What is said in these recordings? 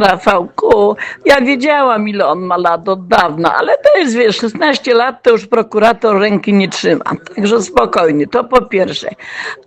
Rafałku, ja wiedziałam, ile on ma lat od dawna, ale to jest, wiesz, 16 lat to już prokurator ręki nie trzyma. Także spokojnie, to po pierwsze.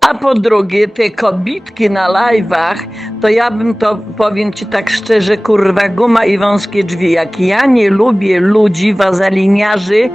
A po drugie, te kobitki na live'ach, to ja bym to, powiem ci tak szczerze, kurwa, guma i wąskie drzwi. Jak ja nie lubię ludzi, wazaliniarzy,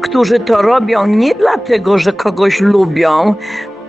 którzy to robią nie dlatego, że kogoś lubią,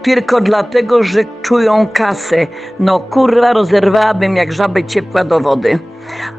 tylko dlatego, że czują kasę. No kurwa, rozerwałabym jak żabę ciepła do wody.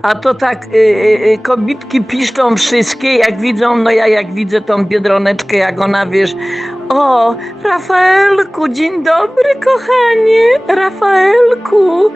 A to tak, y, y, y, kobitki piszczą wszystkie, jak widzą, no ja jak widzę tą biedroneczkę, jak ona, wiesz, o, Rafaelku, dzień dobry, kochanie, Rafaelku.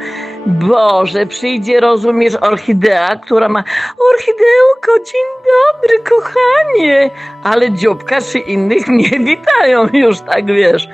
Boże, przyjdzie, rozumiesz, orchidea, która ma, orchidełko, dzień dobry, kochanie. Ale dzióbka czy innych nie witają już, tak wiesz.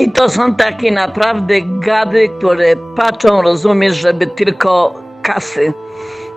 I to są takie naprawdę gady, które patrzą, rozumiesz, żeby tylko kasy.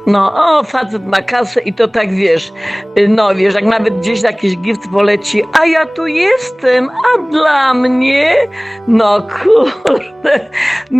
No, o, facet ma kasę i to tak wiesz. No, wiesz, jak nawet gdzieś jakiś gift poleci, a ja tu jestem, a dla mnie? No, kurde,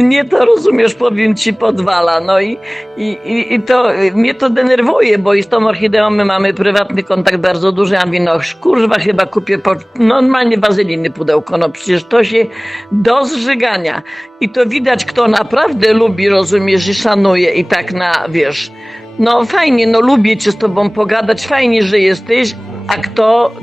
mnie to rozumiesz, powiem ci, podwala. No i, i, i, to mnie to denerwuje, bo i z tą orchideą my mamy prywatny kontakt bardzo duży. Ja mówię, no, kurwa, chyba kupię po, normalnie wazeliny pudełko. No, przecież to się do zżygania. I to widać, kto naprawdę lubi, rozumiesz, i szanuje i tak na, wiesz, no fajnie, no lubię cię z tobą pogadać, fajnie, że jesteś, a kto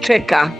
czeka?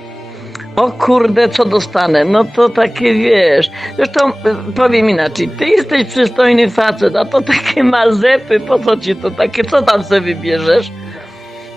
O kurde, co dostanę? No to takie wiesz. Zresztą y, powiem inaczej, ty jesteś przystojny facet, a to takie mazepy, po co ci to takie, co tam sobie wybierzesz?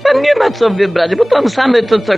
Tam nie ma co wybrać, bo tam same to co.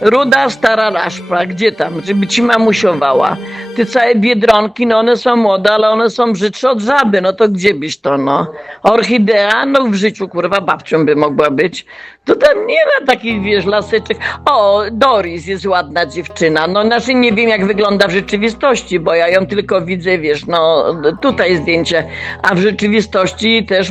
Ruda, stara raszpa, gdzie tam, żeby ci mamusiowała. Ty całe biedronki, no one są młode, ale one są brzydsze od żaby, no to gdzie byś to, no? Orchidea, no w życiu, kurwa, babcią by mogła być. To tam nie ma takich, wiesz, laseczek. O, Doris jest ładna dziewczyna, no znaczy nie wiem, jak wygląda w rzeczywistości, bo ja ją tylko widzę, wiesz, no tutaj zdjęcie, a w rzeczywistości też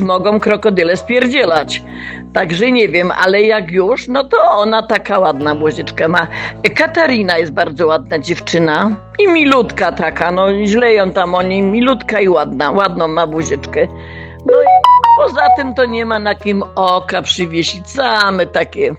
mogą krokodyle spierdzielać. Także nie wiem, ale jak już, no to ona taka ładna łozieczkę ma. Katarina jest bardzo ładna dziewczyna i milutka taka, no źle ją tam oni, milutka i ładna, ładną ma buzieczkę. No i poza tym to nie ma na kim oka przywiesić, same takie.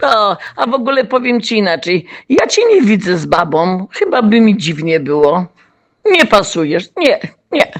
To, a w ogóle powiem ci inaczej, ja cię nie widzę z babą, chyba by mi dziwnie było. Nie pasujesz, nie, nie.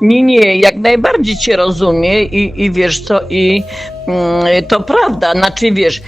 Nie, nie, jak najbardziej cię rozumie i, i wiesz co, i mm, to prawda, znaczy wiesz,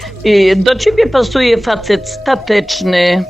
do ciebie pasuje facet stateczny,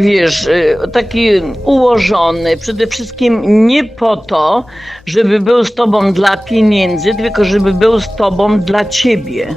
wiesz, y, taki ułożony, przede wszystkim nie po to, żeby był z tobą dla pieniędzy, tylko żeby był z tobą dla ciebie.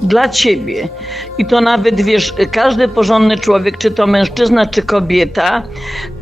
Dla ciebie. I to nawet wiesz, każdy porządny człowiek, czy to mężczyzna, czy kobieta,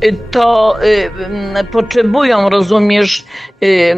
y, to y, mm, potrzebują, rozumiesz, y, y,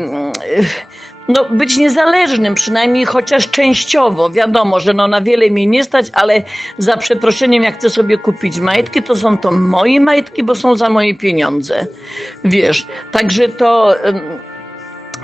no, być niezależnym, przynajmniej chociaż częściowo. Wiadomo, że no, na wiele mi nie stać, ale za przeproszeniem, jak chcę sobie kupić majtki, to są to moje majtki, bo są za moje pieniądze. Wiesz, także to.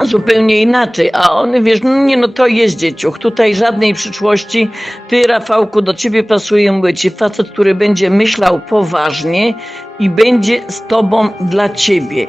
Zupełnie inaczej, a on, wiesz, no nie no, to jest dzieciuch, tutaj żadnej przyszłości, ty Rafałku, do ciebie pasuje, mówię ci, facet, który będzie myślał poważnie i będzie z tobą dla ciebie,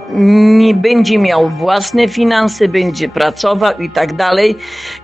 nie będzie miał własne finanse, będzie pracował i tak dalej.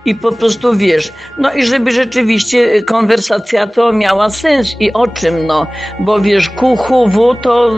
I po prostu, wiesz, no i żeby rzeczywiście konwersacja to miała sens. I o czym, no, bo wiesz, kuchuwu to,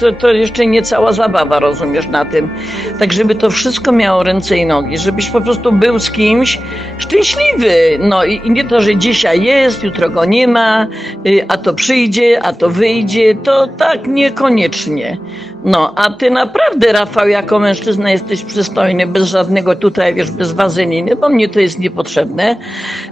to, to jeszcze nie cała zabawa, rozumiesz, na tym, tak żeby to wszystko miało ręce i nogi, żebyś po prostu był z kimś szczęśliwy. No i, nie to, że dzisiaj jest, jutro go nie ma, y, a to przyjdzie, a to wyjdzie, to tak niekoniecznie. No, a ty naprawdę, Rafał, jako mężczyzna jesteś przystojny, bez żadnego tutaj, wiesz, bez wazeliny, bo mnie to jest niepotrzebne,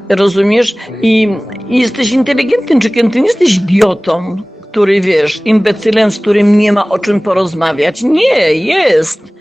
rozumiesz? I, i jesteś inteligentnym czykiem, ty nie jesteś idiotą, który, wiesz, imbecylem, z którym nie ma o czym porozmawiać. Nie, jest.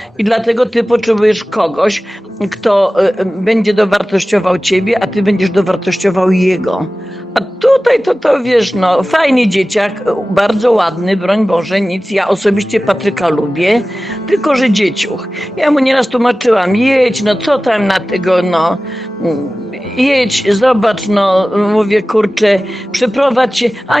I dlatego ty potrzebujesz kogoś, kto e, będzie dowartościował ciebie, a ty będziesz dowartościował jego. A tutaj to, to wiesz, no, fajny dzieciak, e, bardzo ładny, broń Boże, nic. Ja osobiście Patryka lubię, tylko że dzieciuch. Ja mu nieraz tłumaczyłam, jedź, no co tam na tego, no, mm, jedź, zobacz, no, mówię, kurczę, przeprowadź się, a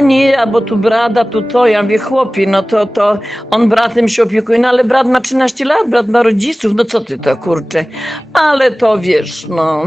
nie, a bo tu brada, tu to, ja mówię, chłopie, no to, to on bratem się opiekuje, no ale brat ma 13 lat, brat ma rodziców, no co ty to kurczę. Ale to wiesz, no.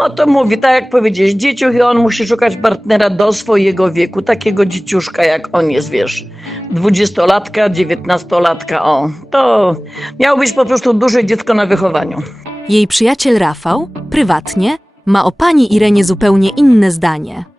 No to mówi, tak jak powiedziałeś, dzieciuch i on musi szukać partnera do swojego wieku, takiego dzieciuszka jak on jest, wiesz. Dwudziestolatka, dziewiętnastolatka, o. To miało być po prostu duże dziecko na wychowaniu. Jej przyjaciel Rafał, prywatnie, ma o pani Irenie zupełnie inne zdanie.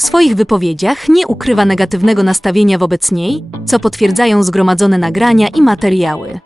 W swoich wypowiedziach nie ukrywa negatywnego nastawienia wobec niej, co potwierdzają zgromadzone nagrania i materiały.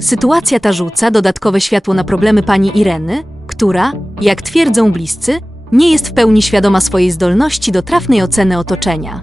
Sytuacja ta rzuca dodatkowe światło na problemy pani Ireny, która, jak twierdzą bliscy, nie jest w pełni świadoma swojej zdolności do trafnej oceny otoczenia.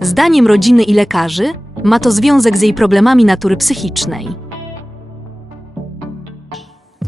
Zdaniem rodziny i lekarzy, ma to związek z jej problemami natury psychicznej.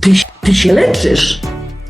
Ty, ty się leczysz.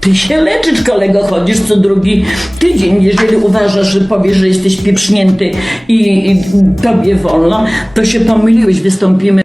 Ty się leczysz, kolego, chodzisz co drugi tydzień. Jeżeli uważasz, że powiesz, że jesteś pieprznięty i, i tobie wolno, to się pomyliłeś. Wystąpimy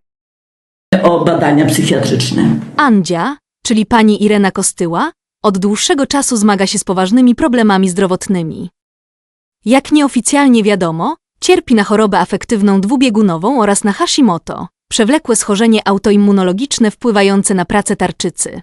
o badania psychiatryczne. Andzia, czyli pani Irena Kostyła, od dłuższego czasu zmaga się z poważnymi problemami zdrowotnymi. Jak nieoficjalnie wiadomo, cierpi na chorobę afektywną dwubiegunową oraz na Hashimoto, przewlekłe schorzenie autoimmunologiczne wpływające na pracę tarczycy.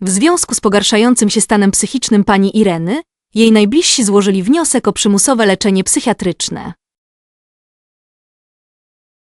W związku z pogarszającym się stanem psychicznym pani Ireny, jej najbliżsi złożyli wniosek o przymusowe leczenie psychiatryczne.